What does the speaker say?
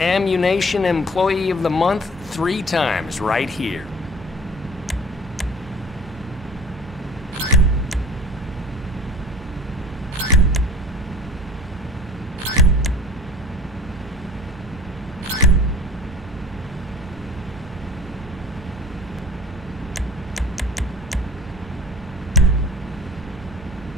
Ammunition Employee of the Month three times right here.